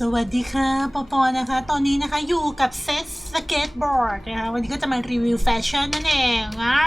สวัสดีค่ะปอปอนะคะ ตอนนี้นะคะอยู่กับเซตสเก็ตบอร์ดนะคะ วันนี้ก็จะมารีวิวแฟชั่นนั่นเองอะ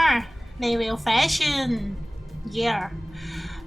รีวิวแฟชั่น yeah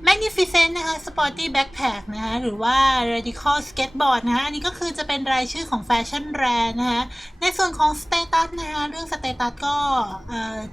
Magnificent นะคะ Sporty Backpack นะคะหรือว่า Radical Skateboard นะคะอันนี้ก็คือจะเป็นรายชื่อของแฟชั่นแบรนด์นะคะในส่วนของสเตตัสนะคะเรื่องสเตตัสก็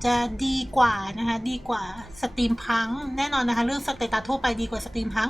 จะดีกว่านะคะดีกว่าสตรีมพังแน่นอนนะคะเรื่องสเตตัสทั่วไปดีกว่าสตรีมพัง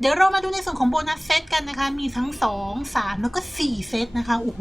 เดี๋ยวเรามาดูในส่วนของโบนัสเซตกันนะคะ มีทั้ง 2 3 แล้วก็ 4 เซตนะคะโอ้โห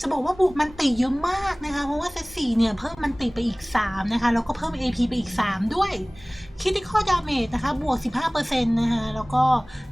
จะบอกว่าบวกมันติเยอะมากนะคะ เพราะว่าเซต4เนี่ยเพิ่มมันติไปอีก 3 นะคะ แล้วก็เพิ่ม AP ไปอีก 3 ด้วย Critical Damage นะคะบวก 15%นะคะแล้วก็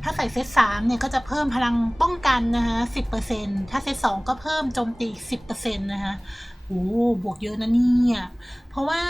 ถ้าใส่เซต3เนี่ยก็จะเพิ่มพลังป้องกันนะคะ10%ถ้าเซต2ก็เพิ่มโจมตีอีก10%นะคะโอ้บวกเยอะนะเนี่ยเพราะว่า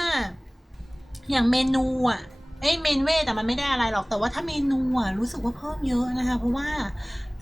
อย่างเมนูอะเอ้ยเมนเวทแต่มันไม่ได้อะไรหรอกแต่ว่าถ้าเมนูอะรู้สึกว่าเพิ่มเยอะนะคะ เพราะว่า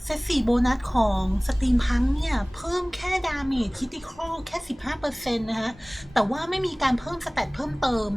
เซตสี่โบนัสของสตรีมพังเนี่ย เพิ่มแค่ดาเมจคิติคอลแค่ 15%นะคะ แต่ว่าไม่มีการเพิ่มสเตตเพิ่มเติม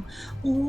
อู้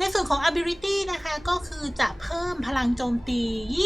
ในส่วนของ ability นะคะก็คือจะเพิ่มพลังโจมตี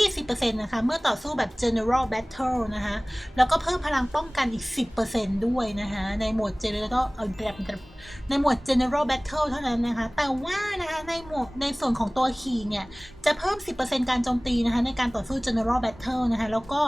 20%นะคะ เมื่อต่อสู้แบบ general battle นะคะ แล้วก็เพิ่มพลังป้องกันอีก 10%ด้วยนะคะ ในหมด general แบบในหมวด general battle เท่านั้นนะคะ แต่ว่านะคะในหมวดในส่วนของตัวขี่เนี่ย จะเพิ่ม 10%การโจมตีนะคะ ในการต่อสู้ general battle นะคะ แล้วก็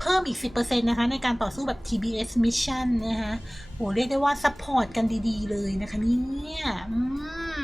เพิ่มอีก 10%นะคะในการต่อสู้แบบ TBS mission นะคะโหเรียกได้ว่า support กันดีๆ เลยนะคะเนี่ยอื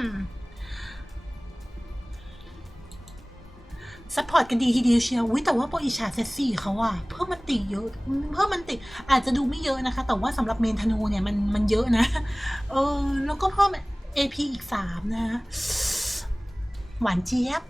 ม ซัพพอร์ตกันดีทีเดียวเชียววิแต่ว่าโปรอิชาเซตสี่เขาอะเพิ่มมันติเยอะ เพิ่มมันติอาจจะดูไม่เยอะนะคะ แต่ว่าสำหรับเมนธนูเนี่ยมันมันเยอะนะ เออ แล้วก็เพิ่ม AP อีกสามนะ หวานเจี๊ยบ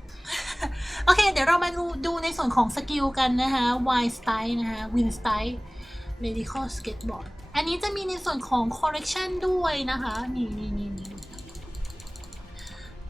โอเค เดี๋ยวเรามาดูดูในส่วนของสกิลกันนะคะ Y style นะคะ Win style Medical Skateboard อันนี้จะมีในส่วนของ Collection ด้วยนะคะ นี่นี่นี่นี่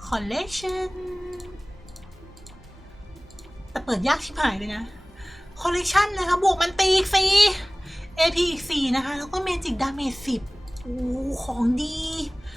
Collection แต่เปิดยากชิบหายเลยนะคอลเลกชันนะคะ บวกมันตีอีกสี่ AP อีกสี่นะคะ แล้วก็เมจิกดาเมจสิบโอ้ของดี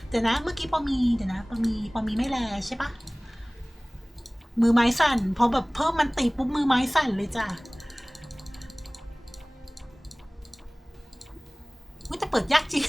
เดี๋ยนะ เมื่อกี้ปอมีเดี๋ยนะปอมีปอมีไม่แลใช่ปะมือไม้สั่น พอแบบเพิ่มมันตีปุ๊บมือไม้สั่นเลยจ้ะอุ๊ยแต่เปิดยากจริง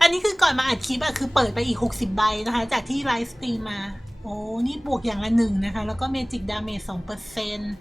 อันนี้คือก่อนมาอัดคลิปอะคือเปิดไปอีก60ใบนะคะ จากที่ไลฟ์สตรีมมา อ้นี่บวกอย่างละหนึ่งนะคะ แล้วก็เมจิกดาเมจสองเปอร์เซ็นต์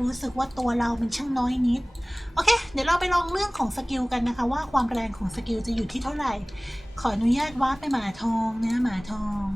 รู้สึกว่าตัวเรามันช่างน้อยนิด โอเค เดี๋ยวเราไปลองเรื่องของสกิลกันนะคะ ว่าความแรงของสกิลจะอยู่ที่เท่าไหร่ ขออนุญาตวาร์ปไปหมาทองนะหมาทอง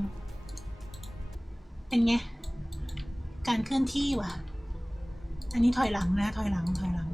เป็นไง การเคลื่อนที่ว่ะ อันนี้ถอยหลังนะ ถอยหลัง ถอยหลัง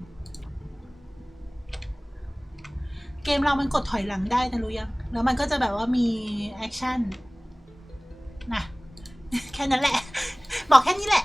เกมเรามันกดถอยหลังได้นะรู้ยัง แล้วมันก็จะแบบว่ามีแอคชั่นนะแค่นั้นแหละ บอกแค่นี้แหละ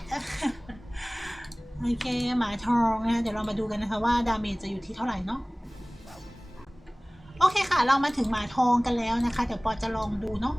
โอเค หมาทองนะ เดี๋ยวเรามาดูกันนะคะว่าดาเมจจะอยู่ที่เท่าไหร่เนาะโอเคค่ะ เรามาถึงหมาทองกันแล้วนะคะ เดี๋ยวปอจะลองดูเนาะ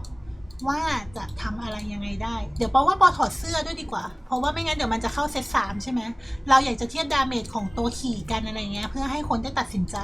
ว่าจะทำอะไรยังไงได้ เดี๋ยวปอว่าปอถอดเสื้อด้วยดีกว่า เพราะว่าไม่งั้นเดี๋ยวมันจะเข้าเซตสามใช่ไหม เราอยากจะเทียบดาเมจของตัวขี่กันอะไรเงี้ยเพื่อให้คนได้ตัดสินใจ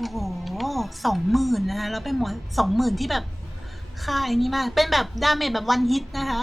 โอ้โหสองหมื่นนะคะแล้วเป็นหมอสองหมื่นที่แบบ ค่าไอ้นี้มาก เป็นแบบดาเมจแบบวันฮิตนะคะ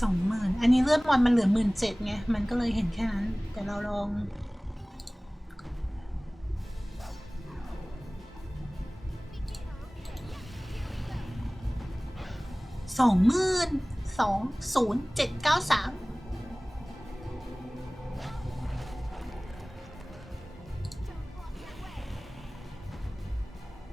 สองหมื่นอันนี้เลือดมอนมันเหลือหมื่นเจ็ดไง มันก็เลยเห็นแค่นั้น แต่เราลองสองหมื่น สองศูนย์เจ็ดเก้าสาม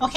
โอเค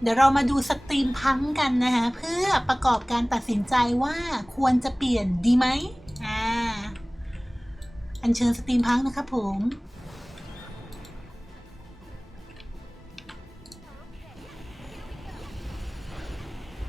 เดี๋ยวเรามาดูสตรีมพังกันนะคะ เพื่อประกอบการตัดสินใจว่าควรจะเปลี่ยนดีไหมอ่า อัญเชิญสตรีมพังนะครับผม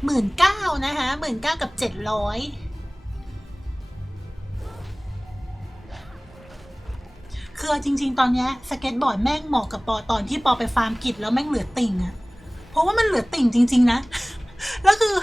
หมื่นเก้านะคะหมื่นเก้ากับเจ็ดร้อยคือจริง ๆ ตอนเนี้ยสเก็ตบอร์ดแม่งเหมาะกับปอตอนที่ปอไปฟาร์มกิจแล้วแม่งเหลือติ่งอะเพราะว่ามันเหลือติ่งจริง ๆ นะ แล้วคือ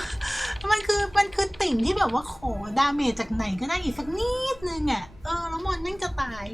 มันคือมันคือติ่งที่แบบว่าขอดาเมจจากไหนก็ได้อีกสักนิดนึงอะเออแล้วมอนนั่งจะตาย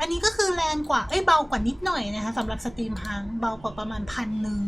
อันนี้ก็คือแรงกว่า เอ้ยเบากว่านิดหน่อยนะคะสำหรับสตรีมพังเบากว่าประมาณพันหนึ่ง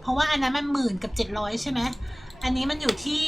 เพราะว่าอันนั้นมันหมื่นกับเจ็ดร้อยใช่ไหมอันนี้มันอยู่ที่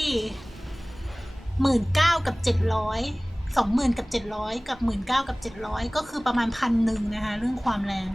หมื่นเก้ากับเจ็ดร้อยสองหมื่นกับเจ็ดร้อยกับหมื่นเก้ากับเจ็ดร้อยก็คือประมาณพันหนึ่งนะคะ เรื่องความแรง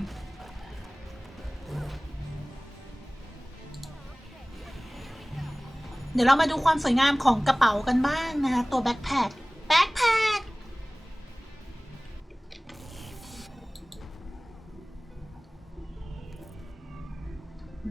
เดี๋ยวเรามาดูความสวยงามของกระเป๋ากันบ้างนะคะ ตัวแบ็คแพคแบ็คแพค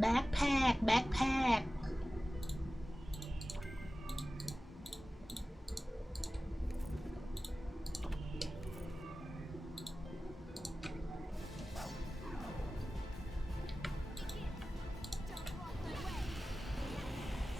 แบ็คแพคแบ็คแพค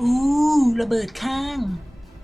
อู้ระเบิดข้าง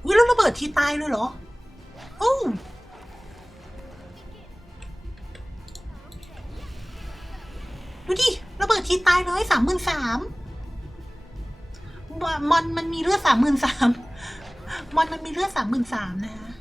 อุ้ยแล้วระเบิดทีตายเลยเหรอโอ้ดูดิ เบิดทีตายเลยสามหมื่นสามมอนมันมีเลือดสามหมื่นสามมอนมันมีเลือดสามหมื่นสามนะคะ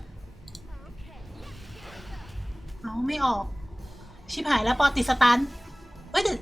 เอาไม่ออก ชิบหายแล้วปอติสตันเอ้ยเดี๋ยว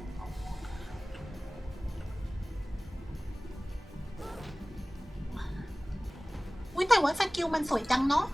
อุ้ยแต่ว่าสกิลมันสวยจังเนาะ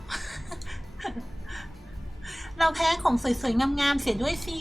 เราแพ้ของสวยๆงามๆเสียด้วยสิ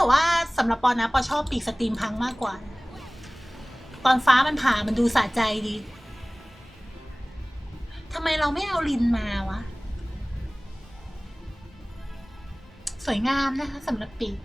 แต่ว่าสำหรับปอนะปอชอบปีกสตรีมพังมากกว่า ตอนฟ้ามันผ่ามันดูสะใจดีทำไมเราไม่เอาลินมาวะ สวยงามนะคะสำหรับปีก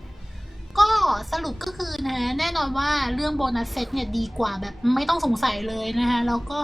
ก็สรุปก็คือนะแน่นอนว่าเรื่องโบนัสเซตเนี่ยดีกว่าแบบไม่ต้องสงสัยเลยนะคะแล้วก็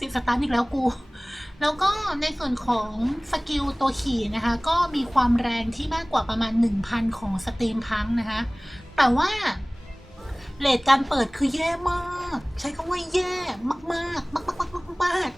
ติดสตาร์ทอีกแล้วกูแล้วก็ในส่วนของสกิลตัวขี่นะคะ ก็มีความแรงที่มากกว่าประมาณ 1,000 ของสตรีมพังนะคะ แต่ว่าเลทการเปิดคือแย่มาก ใช้คำว่าแย่มากมากมากๆมากมาก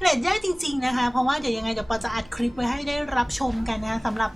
เลทแย่จริง ๆ นะคะ เพราะว่าเดี๋ยวยังไงเดี๋ยวปอจะอัดคลิปไว้ให้ได้รับชมกันนะคะสำหรับ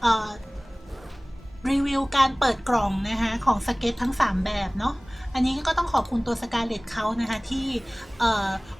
เอ่อ รีวิวการเปิดกล่องนะคะของสเก็ตทั้ง 3 แบบเนาะอันนี้ก็ต้องขอบคุณตัวสกาเลตเขานะคะที่อ,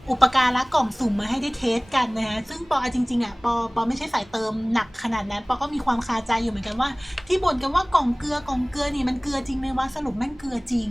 อุปการะกล่องสุ่มมาให้ได้เทสกันนะคะซึ่งปอจริงๆอะปอปอไม่ใช่สายเติมหนักขนาดนั้นปอก็มีความคาใจอยู่เหมือนกันว่า ที่บ่นกันว่ากล่องเกลือกล่องเกลือนี่มันเกลือจริงไหมวะสรุปแม่งเกลือจริง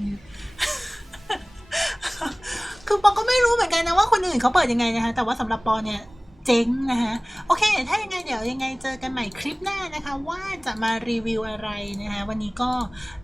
คือปอก็ไม่รู้เหมือนกันนะว่าคนอื่นเขาเปิดยังไงนะคะแต่ว่าสำหรับปอเนี่ย จ๊งนะคะโอเค ถ้ายังไงเดี๋ยวยังไงเจอกันใหม่คลิปหน้านะคะ ว่าจะมารีวิวอะไรนะคะวันนี้ก็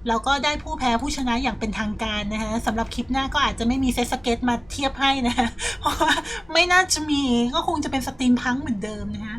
เราก็ได้ผู้แพ้ผู้ชนะอย่างเป็นทางการนะคะสำหรับคลิปหน้าก็อาจจะไม่มีเซตสเก็ตมาเทียบให้นะคะเพราะว่าไม่น่าจะมีก็คงจะเป็นสตรีมพังเหมือนเดิมนะคะ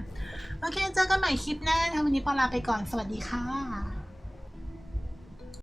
โอเคเจอกันใหม่คลิปหน้านะคะวันนี้ปอลาไปก่อนสวัสดีค่ะ